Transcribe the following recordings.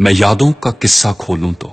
मैं यादों का किस्सा खोलूं तो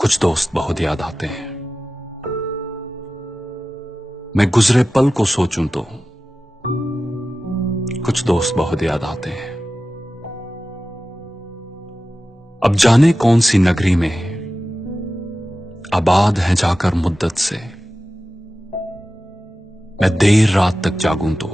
कुछ दोस्त बहुत याद आते हैं। मैं गुजरे पल को सोचूं तो कुछ दोस्त बहुत याद आते हैं। अब जाने कौन सी नगरी में आबाद है जाकर मुद्दत से। मैं देर रात तक जागूं तो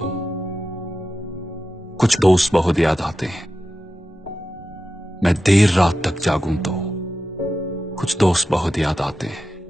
कुछ दोस्त बहुत याद आते हैं। मैं देर रात तक जागूं तो कुछ दोस्त बहुत याद आते हैं।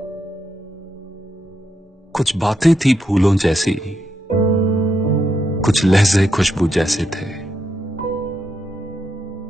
कुछ बातें थी फूलों जैसी, कुछ लहजे खुशबू जैसे थे।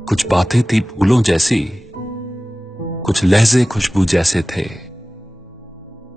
कुछ बातें थी फूलों जैसी, कुछ लहजे खुशबू जैसे थे।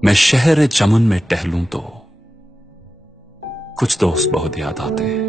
मैं शहर चमन में टहलूं तो कुछ दोस्त बहुत याद आते हैं।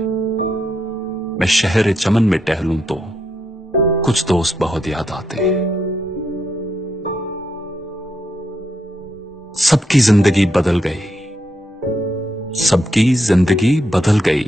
मैं शहर चमन में टहलूं तो कुछ दोस्त बहुत याद आते सबकी ज़िंदगी बदल गई। सबकी ज़िंदगी बदल गई।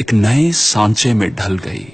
एक नए सांचे में ढल गई।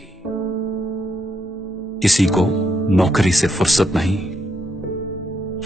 किसी को नौकरी से फुर्सत नहीं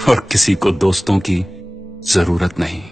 और किसी को दोस्तों की ज़रूरत नहीं।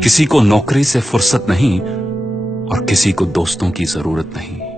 किसी को नौकरी से फुर्सत नहीं और किसी को दोस्तों की ज़रूरत नहीं।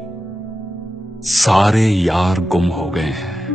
सारे यार गुम हो गए हैं।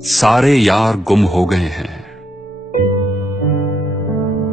सारे यार गुम हो गए हैं।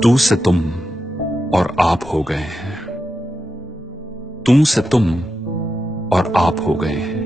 तू से तुम और आप हो गए हैं। तू से तुम और आप हो गए हैं।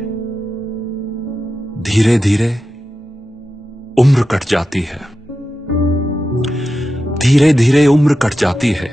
धीरे धीरे उम्र कट जाती है। धीरे धीरे उम्र कट जाती है।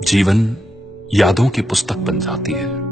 जीवन यादों की पुस्तक बन जाती है।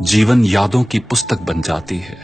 जीवन यादों की पुस्तक बन जाती है।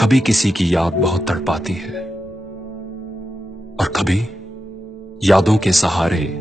कभी किसी की याद बहुत तड़पाती है। और कभी यादों के सहारे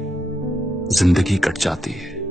ज़िंदगी कट जाती है।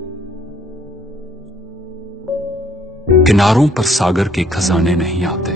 किनारों पर सागर के खजाने नहीं आते।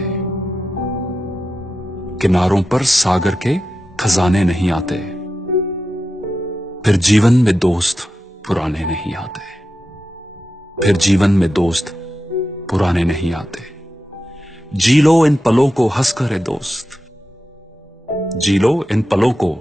किनारों पर सागर के खजाने नहीं आते। फिर जीवन में दोस्त पुराने नहीं आते। फिर जीवन में दोस्त पुराने नहीं आते। जी लो इन पलों को, हंस करे दोस्त। जी लो इन पलों को,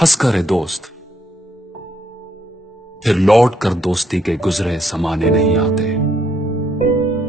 हंस करे दोस्त। फिर लौट कर दोस्ती के गुजरे समाने नहीं आते।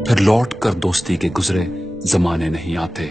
फिर लौट कर दोस्ती के गुजरे जमाने नहीं आते।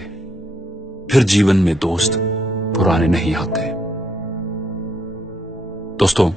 फिर जीवन में दोस्त पुराने नहीं आते। दोस्तों,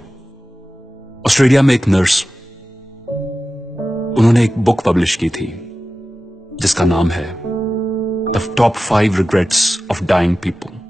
ऑस्ट्रेलिया में एक नर्स उन्होंने एक बुक पब्लिश की थी, जिसका नाम है the top five regrets of dying people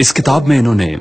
इस किताब में इन्होंने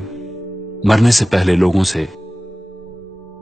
मरने से पहले लोगों से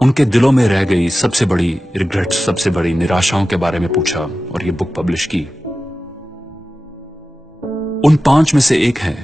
उनके दिलों में रह गई सबसे बड़ी रिग्रेट सबसे बड़ी निराशाओं के बारे में पूछा और यह बुक पब्लिश की। उन पाँच में से एक है।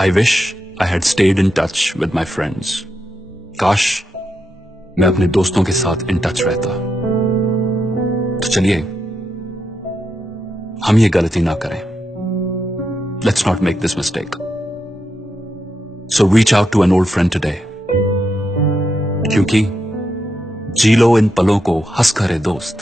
I wish I had stayed in touch with my friends काश मैं अपने दोस्तों के साथ इन टच रहता। तो चलिए, हम ये गलती ना करें। Let's not make this mistake so reach out to an old friend today. क्योंकि जी लो इन पलों को हंस करे दोस्त।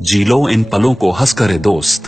जी लो इन पलों को हंस करे दोस्त।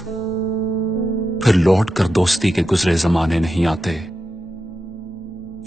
फिर लौट कर दोस्ती के गुजरे जमाने नहीं आते।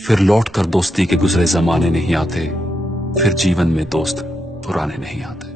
फिर लौट कर दोस्ती के गुजरे जमाने नहीं आते। फिर जीवन में दोस्त पुराने नहीं आते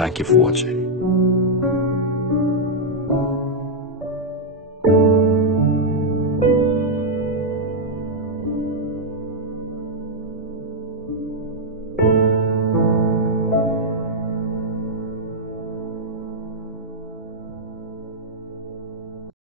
थैंक यू फॉर वॉचिंग